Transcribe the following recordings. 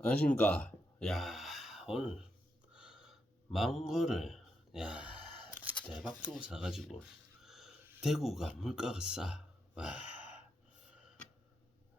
안녕하십니까. 야, 오늘 망고를 야 대박 주고 사가지고 대구가 물가가 싸. 와,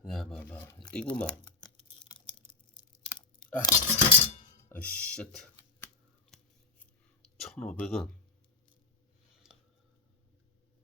야, 뭐, 뭐, 이거 막, 아, 아, 쉣. 1,500원.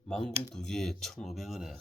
망고 두 개에 1,500원에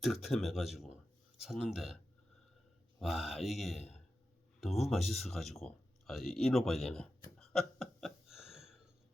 득템해가지고 샀는데, 와, 이게 너무 맛있어가지고, 아, 이- 잃어봐야 되네.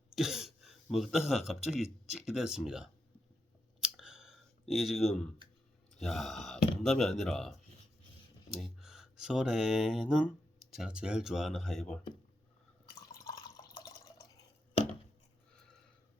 먹다가 갑자기 찍게 됐습니다. 이게 지금, 야, 농담이 아니라, 이 설에는 제가 제일 좋아하는 하이볼.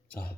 자,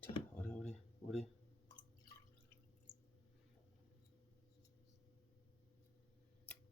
자, 우리, 우리, 우리.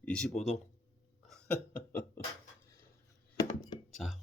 (25도) 자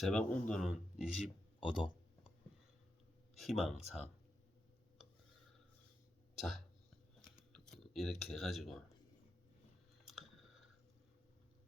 제 방 온도는 (25도) 희망상 자 이렇게 해가지고.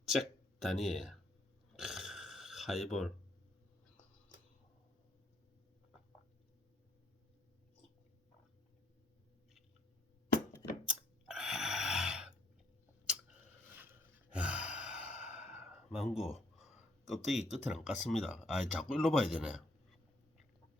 잭 다니엘. 하이볼 망고 껍데기 끝을 안 깠습니다. 아 자꾸 일로 봐야 되네.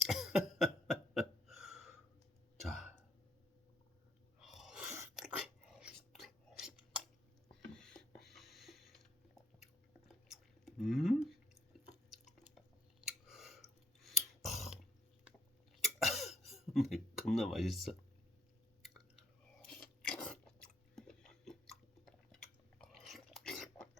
자. 음? 겁나 맛있어.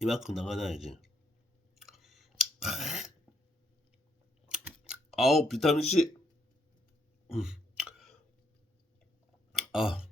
이만큼 나가놔야지. 아우 비타민 C. 음. 아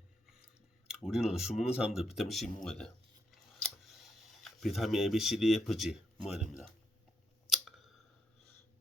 우리는 술 먹는 사람들 비타민 C 먹어야 돼. 비타민 A, B, C, D, F, G 먹어야 됩니다.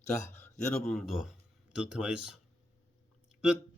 자 여러분도 덕템 아이스 끝.